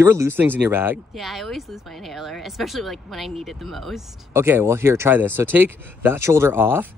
Do you ever lose things in your bag? Yeah, I always lose my inhaler, especially like when I need it the most. Okay, well here, try this. So take that shoulder off.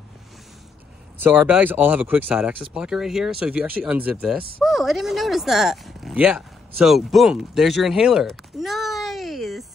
So our bags all have a quick side access pocket right here. So if you actually unzip this, Whoa, I didn't even notice that. yeah. So boom, there's your inhaler. Nice.